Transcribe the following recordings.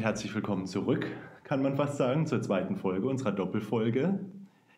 Und herzlich willkommen zurück, kann man fast sagen, zur zweiten Folge unserer Doppelfolge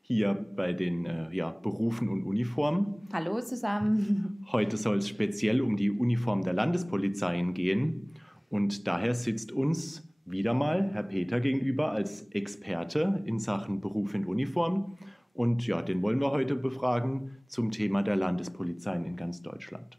hier bei den äh, ja, Berufen und Uniformen. Hallo zusammen. Heute soll es speziell um die Uniform der Landespolizeien gehen und daher sitzt uns wieder mal Herr Peter gegenüber als Experte in Sachen Beruf in Uniform und ja, den wollen wir heute befragen zum Thema der Landespolizeien in ganz Deutschland.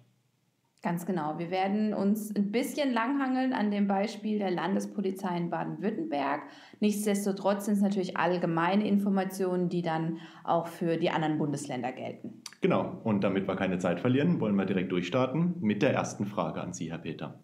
Ganz genau. Wir werden uns ein bisschen langhangeln an dem Beispiel der Landespolizei in Baden-Württemberg. Nichtsdestotrotz sind es natürlich allgemeine Informationen, die dann auch für die anderen Bundesländer gelten. Genau. Und damit wir keine Zeit verlieren, wollen wir direkt durchstarten mit der ersten Frage an Sie, Herr Peter.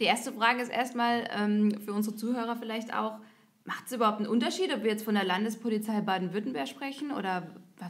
Die erste Frage ist erstmal ähm, für unsere Zuhörer vielleicht auch, macht es überhaupt einen Unterschied, ob wir jetzt von der Landespolizei Baden-Württemberg sprechen oder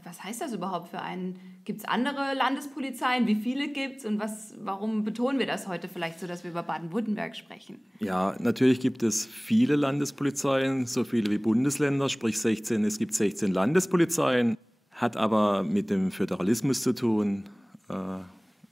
was heißt das überhaupt für einen? Gibt es andere Landespolizeien? Wie viele gibt es? Und was, warum betonen wir das heute vielleicht so, dass wir über Baden-Württemberg sprechen? Ja, natürlich gibt es viele Landespolizeien, so viele wie Bundesländer, sprich 16, es gibt 16 Landespolizeien, hat aber mit dem Föderalismus zu tun. Äh,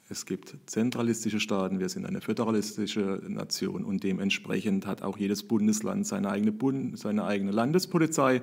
es gibt zentralistische Staaten, wir sind eine föderalistische Nation und dementsprechend hat auch jedes Bundesland seine eigene, Bund seine eigene Landespolizei.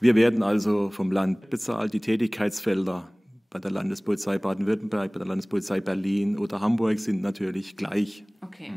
Wir werden also vom Land bezahlt. Die Tätigkeitsfelder bei der Landespolizei Baden-Württemberg, bei der Landespolizei Berlin oder Hamburg sind natürlich gleich. Okay.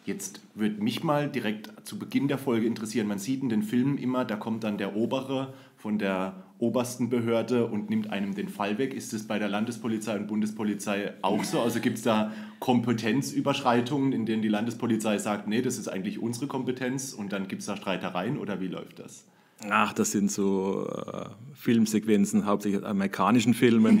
Jetzt würde mich mal direkt zu Beginn der Folge interessieren. Man sieht in den Filmen immer, da kommt dann der Obere von der obersten Behörde und nimmt einem den Fall weg. Ist das bei der Landespolizei und Bundespolizei auch so? Also gibt es da Kompetenzüberschreitungen, in denen die Landespolizei sagt, nee, das ist eigentlich unsere Kompetenz und dann gibt es da Streitereien oder wie läuft das? Ach, das sind so äh, Filmsequenzen, hauptsächlich amerikanischen Filmen.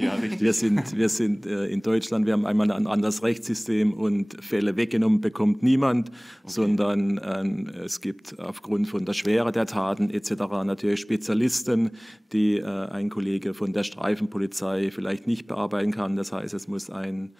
Ja, richtig. Wir sind, wir sind äh, in Deutschland, wir haben einmal ein anderes Rechtssystem und Fälle weggenommen bekommt niemand, okay. sondern äh, es gibt aufgrund von der Schwere der Taten etc. natürlich Spezialisten, die äh, ein Kollege von der Streifenpolizei vielleicht nicht bearbeiten kann. Das heißt, es muss ein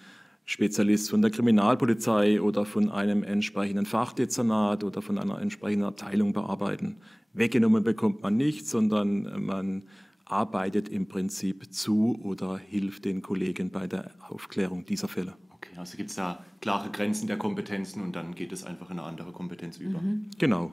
Spezialist von der Kriminalpolizei oder von einem entsprechenden Fachdezernat oder von einer entsprechenden Abteilung bearbeiten. Weggenommen bekommt man nicht, sondern man arbeitet im Prinzip zu oder hilft den Kollegen bei der Aufklärung dieser Fälle. Okay, also gibt es da klare Grenzen der Kompetenzen und dann geht es einfach in eine andere Kompetenz über. Mhm. Genau.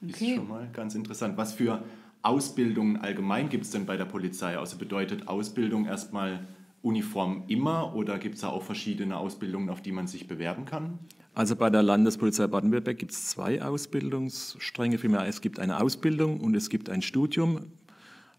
Das ist schon mal ganz interessant. Was für Ausbildungen allgemein gibt es denn bei der Polizei? Also bedeutet Ausbildung erstmal Uniform immer oder gibt es da auch verschiedene Ausbildungen, auf die man sich bewerben kann? Also bei der Landespolizei Baden-Württemberg gibt es zwei Ausbildungsstränge. Vielmehr, es gibt eine Ausbildung und es gibt ein Studium.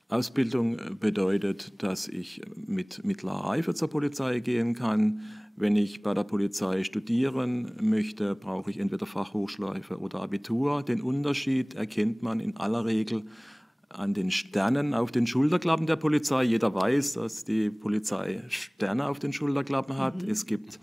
Ausbildung bedeutet, dass ich mit mittlerer Reife zur Polizei gehen kann. Wenn ich bei der Polizei studieren möchte, brauche ich entweder Fachhochschleife oder Abitur. Den Unterschied erkennt man in aller Regel an den Sternen auf den Schulterklappen der Polizei. Jeder weiß, dass die Polizei Sterne auf den Schulterklappen hat. Mhm. Es gibt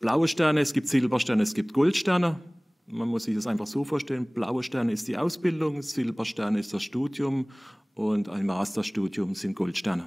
blaue Sterne, es gibt Silbersterne, es gibt Goldsterne. Man muss sich das einfach so vorstellen. Blaue Sterne ist die Ausbildung, Silbersterne ist das Studium und ein Masterstudium sind Goldsterne.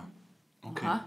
Okay. Aha.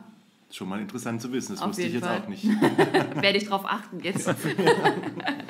Schon mal interessant zu wissen, das Auf wusste ich jetzt Fall. auch nicht. Werde ich darauf achten jetzt.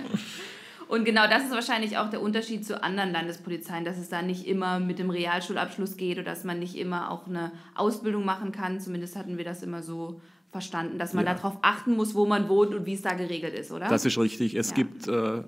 Und genau das ist wahrscheinlich auch der Unterschied zu anderen Landespolizeien, dass es da nicht immer mit dem Realschulabschluss geht oder dass man nicht immer auch eine Ausbildung machen kann. Zumindest hatten wir das immer so verstanden, dass man ja. darauf achten muss, wo man wohnt und wie es da geregelt ist, oder? Das ist richtig. Es ja. gibt äh,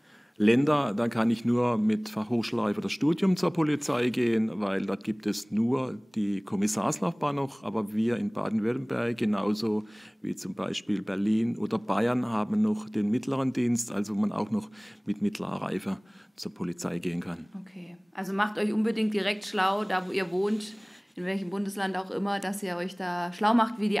Länder, da kann ich nur mit Fachhochschulreife oder Studium zur Polizei gehen, weil dort gibt es nur die Kommissarslaufbahn noch. Aber wir in Baden-Württemberg, genauso wie zum Beispiel Berlin oder Bayern, haben noch den mittleren Dienst, also wo man auch noch mit mittlerer Reife zur Polizei gehen kann. Okay, also macht euch unbedingt direkt schlau, da wo ihr wohnt in welchem Bundesland auch immer, dass ihr euch da schlau macht, wie die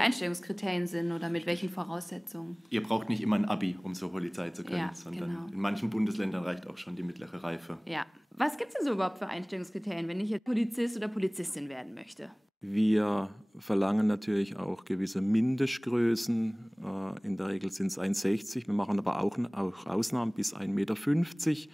Einstellungskriterien sind oder mit welchen Voraussetzungen. Ihr braucht nicht immer ein Abi, um zur Polizei zu können, ja, sondern genau. in manchen Bundesländern reicht auch schon die mittlere Reife. Ja. Was gibt es denn so überhaupt für Einstellungskriterien, wenn ich jetzt Polizist oder Polizistin werden möchte? Wir verlangen natürlich auch gewisse Mindestgrößen. Äh, in der Regel sind es 1,60. Wir machen aber auch, auch Ausnahmen bis 1,50 Meter, mhm.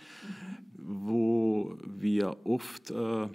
wo wir oft äh,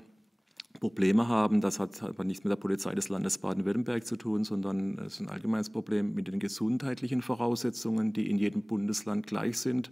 Probleme haben. Das hat aber nichts mit der Polizei des Landes Baden-Württemberg zu tun, sondern es ist ein allgemeines Problem mit den gesundheitlichen Voraussetzungen, die in jedem Bundesland gleich sind.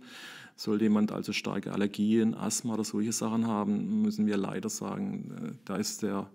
Sollte jemand also starke Allergien, Asthma oder solche Sachen haben, müssen wir leider sagen, äh, da ist der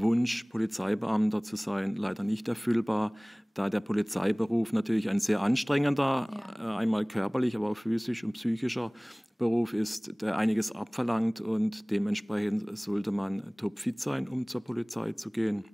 Wunsch, Polizeibeamter zu sein, leider nicht erfüllbar, da der Polizeiberuf natürlich ein sehr anstrengender, ja. Äh, einmal körperlich, aber auch physisch und psychischer Beruf ist, der einiges abverlangt und dementsprechend sollte man topfit sein, um zur Polizei zu gehen.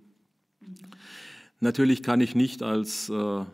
Mhm. Natürlich kann ich nicht als äh,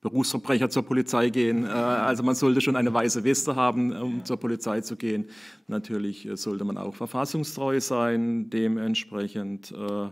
Berufsverbrecher zur Polizei gehen. Äh, also man sollte schon eine weiße Weste haben, um zur Polizei zu gehen. Natürlich äh, sollte man auch verfassungstreu sein. Dementsprechend äh,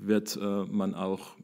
wird man auch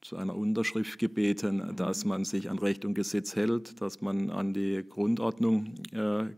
zu einer Unterschrift gebeten, dass man sich an Recht und Gesetz hält, dass man an die Grundordnung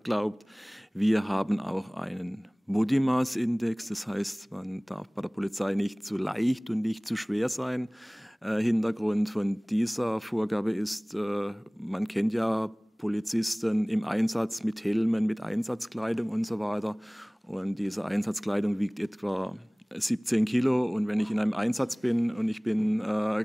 glaubt. Wir haben auch einen Body Mass Index, das heißt, man darf bei der Polizei nicht zu leicht und nicht zu schwer sein. Äh, Hintergrund von dieser Vorgabe ist, äh, man kennt ja Polizisten im Einsatz mit Helmen, mit Einsatzkleidung und so weiter. Und diese Einsatzkleidung wiegt etwa 17 Kilo. Und wenn ich in einem Einsatz bin und ich bin äh,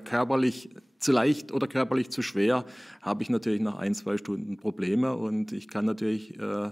körperlich zu leicht oder körperlich zu schwer, habe ich natürlich nach ein, zwei Stunden Probleme. Und ich kann natürlich äh,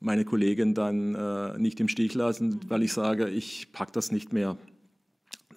meine Kollegin dann äh, nicht im Stich lassen, weil ich sage, ich packe das nicht mehr.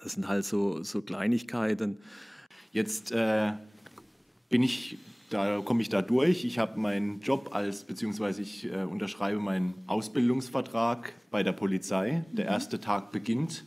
Das sind halt so, so Kleinigkeiten. Jetzt äh, bin ich, da komme ich da durch. Ich habe meinen Job als, beziehungsweise ich äh, unterschreibe meinen Ausbildungsvertrag bei der Polizei. Der mhm. erste Tag beginnt.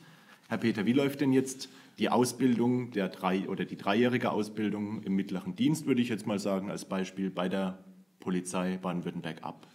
Herr Peter, wie läuft denn jetzt die Ausbildung der drei oder die dreijährige Ausbildung im mittleren Dienst, würde ich jetzt mal sagen, als Beispiel bei der Polizei Baden-Württemberg ab?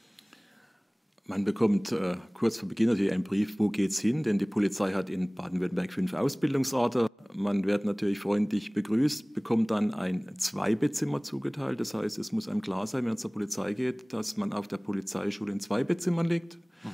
Man bekommt äh, kurz vor Beginn natürlich einen Brief, wo geht es hin, denn die Polizei hat in Baden-Württemberg fünf Ausbildungsorte. Man wird natürlich freundlich begrüßt, bekommt dann ein Zweibettzimmer zugeteilt. Das heißt, es muss einem klar sein, wenn es zur Polizei geht, dass man auf der Polizeischule in zwei Bettzimmern liegt, mhm.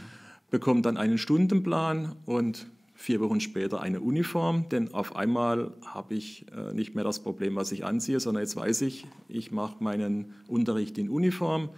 bekommt dann einen Stundenplan und vier Wochen später eine Uniform, denn auf einmal habe ich äh, nicht mehr das Problem, was ich anziehe, sondern jetzt weiß ich, ich mache meinen Unterricht in Uniform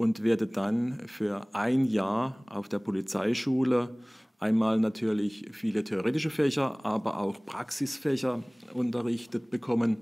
und werde dann für ein Jahr auf der Polizeischule einmal natürlich viele theoretische Fächer, aber auch Praxisfächer unterrichtet bekommen.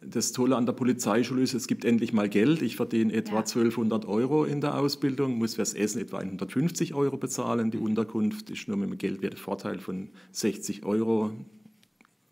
Das Tolle an der Polizeischule ist, es gibt endlich mal Geld. Ich verdiene etwa ja. 1200 Euro in der Ausbildung, muss fürs Essen etwa 150 Euro bezahlen. Die Unterkunft ist nur mit dem Geldwertvorteil von 60 Euro,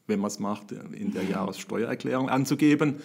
wenn man es macht, in der Jahressteuererklärung anzugeben.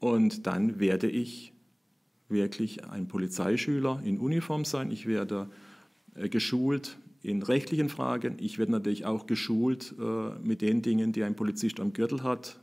Und dann werde ich wirklich ein Polizeischüler in Uniform sein. Ich werde äh, geschult in rechtlichen Fragen. Ich werde natürlich auch geschult äh, mit den Dingen, die ein Polizist am Gürtel hat.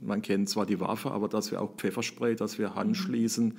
Man kennt zwar die Waffe, aber dass wir auch Pfefferspray, dass wir Handschließen,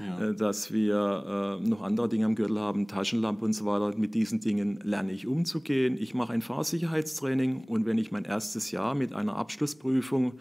ja. äh, dass wir äh, noch andere Dinge am Gürtel haben, Taschenlampe und so weiter. Mit diesen Dingen lerne ich umzugehen. Ich mache ein Fahrsicherheitstraining und wenn ich mein erstes Jahr mit einer Abschlussprüfung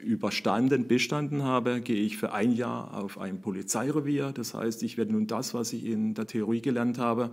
überstanden, bestanden habe, gehe ich für ein Jahr auf ein Polizeirevier. Das heißt, ich werde nun das, was ich in der Theorie gelernt habe,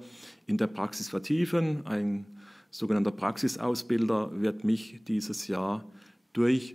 in der Praxis vertiefen. Ein sogenannter Praxisausbilder wird mich dieses Jahr durch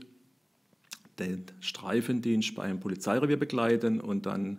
den Streifendienst bei einem Polizeirevier begleiten und dann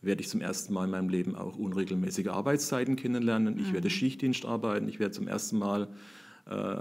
werde ich zum ersten Mal in meinem Leben auch unregelmäßige Arbeitszeiten kennenlernen. Ich mhm. werde Schichtdienst arbeiten. Ich werde zum ersten Mal äh,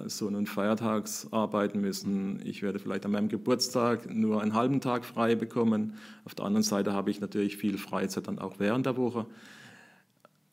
so einen Feiertags arbeiten müssen. Ich werde vielleicht an meinem Geburtstag nur einen halben Tag frei bekommen. Auf der anderen Seite habe ich natürlich viel Freizeit dann auch während der Woche.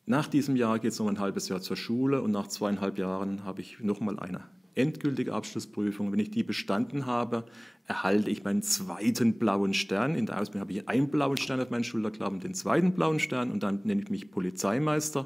Nach diesem Jahr geht es noch ein halbes Jahr zur Schule und nach zweieinhalb Jahren habe ich nochmal eine endgültige Abschlussprüfung. Wenn ich die bestanden habe, erhalte ich meinen zweiten blauen Stern. In der Ausbildung habe ich einen blauen Stern auf meinen Schulterklappen, den zweiten blauen Stern und dann nenne ich mich Polizeimeister.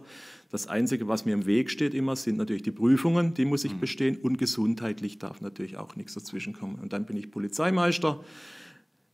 Das Einzige, was mir im Weg steht immer, sind natürlich die Prüfungen, die muss ich mhm. bestehen und gesundheitlich darf natürlich auch nichts dazwischen kommen. Und dann bin ich Polizeimeister.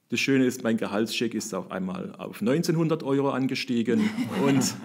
Das Schöne ist, mein Gehaltscheck ist auf einmal auf 1900 Euro angestiegen und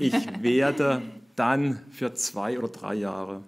ich werde dann für zwei oder drei Jahre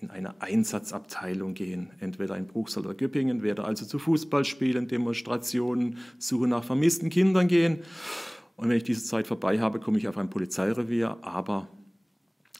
in eine Einsatzabteilung gehen, entweder in Bruchsal oder Göppingen, werde also zu Fußballspielen, Demonstrationen, Suche nach vermissten Kindern gehen. Und wenn ich diese Zeit vorbei habe, komme ich auf ein Polizeirevier, aber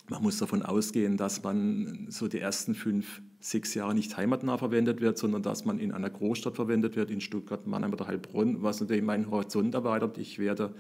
man muss davon ausgehen, dass man so die ersten fünf, sechs Jahre nicht heimatnah verwendet wird, sondern dass man in einer Großstadt verwendet wird, in Stuttgart, Mannheim oder Heilbronn, was natürlich meinen Horizont erweitert. Ich werde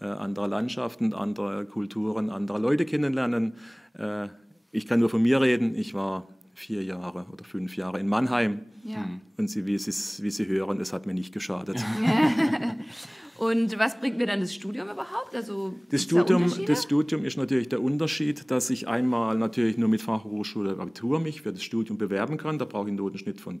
äh, andere Landschaften, andere Kulturen, andere Leute kennenlernen. Äh, ich kann nur von mir reden. Ich war vier Jahre oder fünf Jahre in Mannheim. Ja. Und Sie, wie, Sie, wie Sie hören, es hat mir nicht geschadet. Und was bringt mir dann das Studium überhaupt? Also, das, Studium, da das Studium ist natürlich der Unterschied, dass ich einmal natürlich nur mit Fachhochschule Abitur mich für das Studium bewerben kann. Da brauche ich einen Notenschnitt von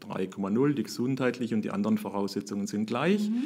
3,0. Die gesundheitliche und die anderen Voraussetzungen sind gleich. Mhm.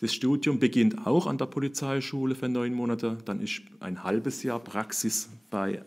Das Studium beginnt auch an der Polizeischule für neun Monate. Dann ist ein halbes Jahr Praxis bei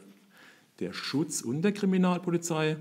der Schutz- und der Kriminalpolizei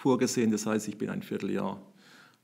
vorgesehen. Das heißt, ich bin ein Vierteljahr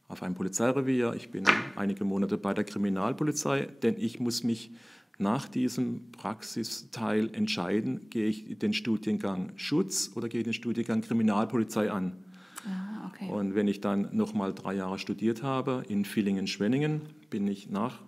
auf einem Polizeirevier, ich bin einige Monate bei der Kriminalpolizei, denn ich muss mich nach diesem Praxisteil entscheiden, gehe ich den Studiengang Schutz oder gehe ich den Studiengang Kriminalpolizei an. Ah, okay. Und wenn ich dann nochmal drei Jahre studiert habe in Villingen-Schwenningen, bin ich nach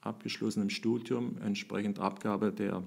abgeschlossenem Studium entsprechend Abgabe der,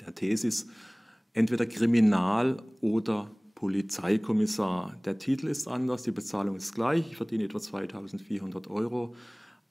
der Thesis entweder Kriminal- oder Polizeikommissar. Der Titel ist anders, die Bezahlung ist gleich. Ich verdiene etwa 2400 Euro.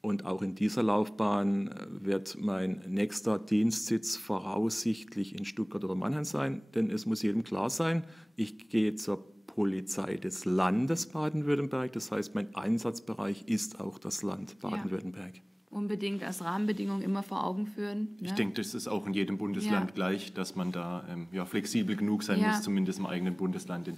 Und auch in dieser Laufbahn wird mein nächster Dienstsitz voraussichtlich in Stuttgart oder Mannheim sein, denn es muss jedem klar sein, ich gehe zur Polizei des Landes Baden-Württemberg. Das heißt, mein Einsatzbereich ist auch das Land Baden-Württemberg. Ja unbedingt als Rahmenbedingung immer vor Augen führen. Ne? Ich denke, das ist auch in jedem Bundesland ja. gleich, dass man da ähm, ja, flexibel genug sein ja. muss, zumindest im eigenen Bundesland, in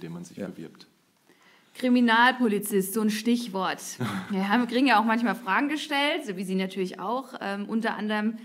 dem man sich ja. bewirbt. Kriminalpolizist, so ein Stichwort. wir kriegen ja auch manchmal Fragen gestellt, so wie Sie natürlich auch. Ähm, unter anderem,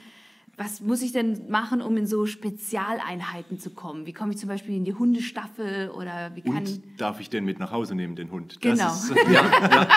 was muss ich denn machen, um in so Spezialeinheiten zu kommen? Wie komme ich zum Beispiel in die Hundestaffel oder wie kann Und darf ich den mit nach Hause nehmen, den Hund? Genau. Das ist, ja, ja.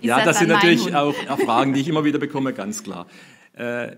ja das, das sind natürlich auch Fragen, die ich immer wieder bekomme, ganz klar. Äh,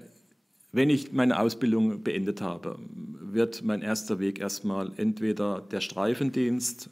wenn ich meine Ausbildung beendet habe, wird mein erster Weg erstmal entweder der Streifendienst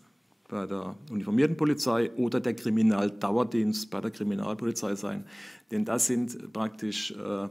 bei der uniformierten Polizei oder der Kriminaldauerdienst bei der Kriminalpolizei sein. Denn das sind praktisch äh,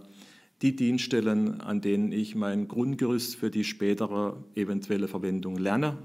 die Dienststellen, an denen ich mein Grundgerüst für die spätere eventuelle Verwendung lerne,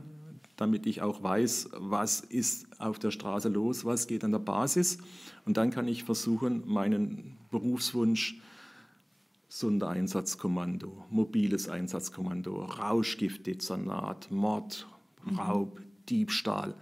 damit ich auch weiß, was ist auf der Straße los, was geht an der Basis. Und dann kann ich versuchen, meinen Berufswunsch Sondereinsatzkommando, mobiles Einsatzkommando, Rauschgiftdezernat, Mord, mhm. Raub, mhm. Diebstahl,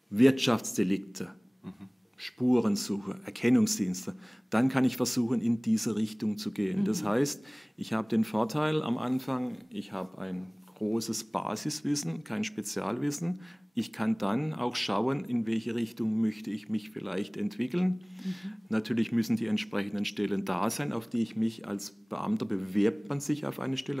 Wirtschaftsdelikte, mhm. Spurensuche, Erkennungsdienste, dann kann ich versuchen, in diese Richtung zu gehen. Mhm. Das heißt, ich habe den Vorteil am Anfang, ich habe ein großes Basiswissen, kein Spezialwissen. Ich kann dann auch schauen, in welche Richtung möchte ich mich vielleicht entwickeln. Mhm. Natürlich müssen die entsprechenden Stellen da sein, auf die ich mich als Beamter bewerbt man sich auf eine Stelle,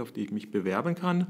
auf die ich mich bewerben kann.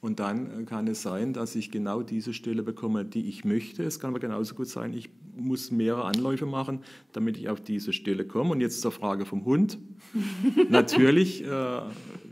Und dann kann es sein, dass ich genau diese Stelle bekomme, die ich möchte. Es kann aber genauso gut sein, ich muss mehrere Anläufe machen, damit ich auf diese Stelle komme. Und jetzt zur Frage vom Hund. Natürlich äh,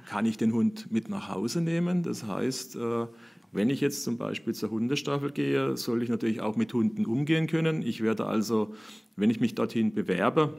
kann ich den Hund mit nach Hause nehmen. Das heißt, äh, wenn ich jetzt zum Beispiel zur Hundestaffel gehe, soll ich natürlich auch mit Hunden umgehen können. Ich werde also, wenn ich mich dorthin bewerbe,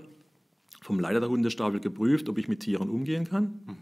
vom Leiter der Hundestaffel geprüft, ob ich mit Tieren umgehen kann. Mhm.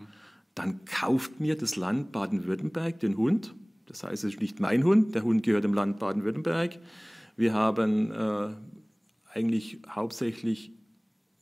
Dann kauft mir das Land Baden-Württemberg den Hund. Das heißt, es ist nicht mein Hund, der Hund gehört dem Land Baden-Württemberg. Wir haben äh, eigentlich hauptsächlich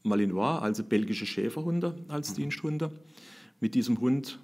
Malinois, also belgische Schäferhunde als mhm. Diensthunde. Mit diesem Hund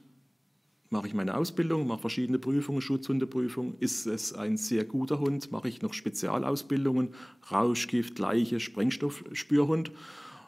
mache ich meine Ausbildung, mache verschiedene Prüfungen, Schutzhundeprüfung. Ist es ein sehr guter Hund, mache ich noch Spezialausbildungen, Rauschgift, Leiche, Sprengstoffspürhund.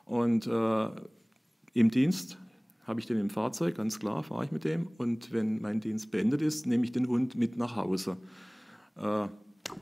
Und äh, im Dienst habe ich den im Fahrzeug, ganz klar, fahre ich mit dem. Und wenn mein Dienst beendet ist, nehme ich den Hund mit nach Hause. Äh,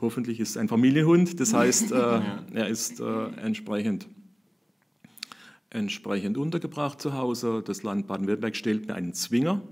hoffentlich ist es ein Familienhund, das heißt, äh, er ist äh, entsprechend, entsprechend untergebracht zu Hause. Das Land Baden-Württemberg stellt mir einen Zwinger.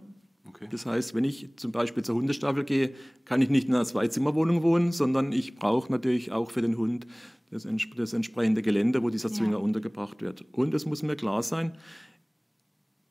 Okay. Das heißt, wenn ich zum Beispiel zur Hundestaffel gehe, kann ich nicht in einer Zweizimmerwohnung wohnen, sondern ich brauche natürlich auch für den Hund das, das entsprechende Gelände, wo dieser Zwinger ja. untergebracht wird. Und es muss mir klar sein,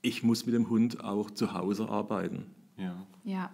ich muss mit dem Hund auch zu Hause arbeiten. Ja. Ja.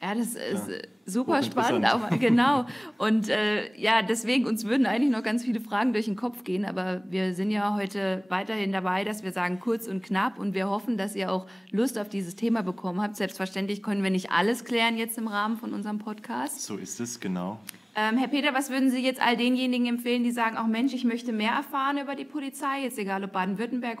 Ja, das ist ja. super spannend, aber genau. Und äh, ja, deswegen, uns würden eigentlich noch ganz viele Fragen durch den Kopf gehen, aber wir sind ja heute weiterhin dabei, dass wir sagen kurz und knapp und wir hoffen, dass ihr auch Lust auf dieses Thema bekommen habt. Selbstverständlich können wir nicht alles klären jetzt im Rahmen von unserem Podcast. So ist es, genau. Ähm, Herr Peter, was würden Sie jetzt all denjenigen empfehlen, die sagen, auch Mensch, ich möchte mehr erfahren über die Polizei, jetzt egal ob Baden-Württemberg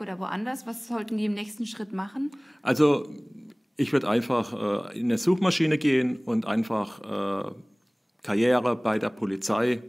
oder woanders, was sollten die im nächsten Schritt machen? Also ich würde einfach äh, in eine Suchmaschine gehen und einfach äh, Karriere bei der Polizei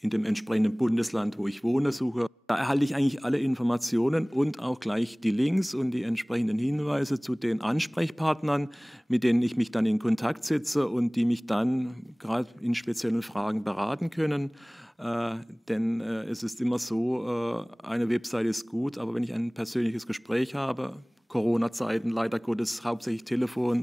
in dem entsprechenden Bundesland, wo ich wohne, suche. Da erhalte ich eigentlich alle Informationen und auch gleich die Links und die entsprechenden Hinweise zu den Ansprechpartnern, mit denen ich mich dann in Kontakt setze und die mich dann gerade in speziellen Fragen beraten können. Äh, denn äh, es ist immer so, äh, eine Webseite ist gut, aber wenn ich ein persönliches Gespräch habe, Corona-Zeiten, leider Gottes hauptsächlich Telefon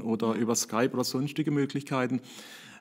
oder über Skype oder sonstige Möglichkeiten,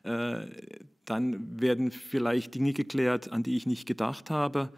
äh, dann werden vielleicht Dinge geklärt, an die ich nicht gedacht habe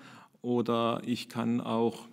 oder ich kann auch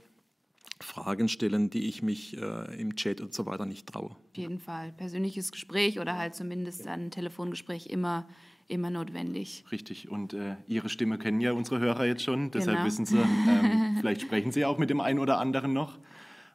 Fragen stellen, die ich mich äh, im Chat und so weiter nicht traue. Auf jeden Fall. Persönliches Gespräch oder halt zumindest ein Telefongespräch immer, immer notwendig. Richtig. Und äh, Ihre Stimme kennen ja unsere Hörer jetzt schon. Deshalb Genau. wissen Sie, ähm, vielleicht sprechen Sie auch mit dem einen oder anderen noch.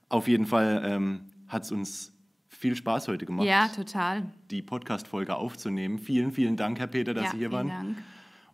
Auf jeden Fall ähm, hat es uns viel Spaß heute gemacht, Ja, total. die Podcast-Folge aufzunehmen. Vielen, vielen Dank, Herr Peter, dass ja, Sie hier vielen waren. Dank.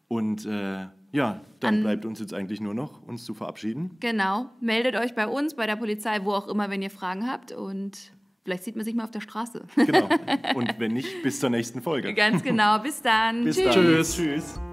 Und äh, ja, dann An- bleibt uns jetzt eigentlich nur noch, uns zu verabschieden. Genau. Meldet euch bei uns, bei der Polizei, wo auch immer, wenn ihr Fragen habt. Und vielleicht sieht man sich mal auf der Straße. Genau. Und wenn nicht, bis zur nächsten Folge. Ganz genau. Bis dann. Bis Tschüss. dann. Tschüss. Tschüss.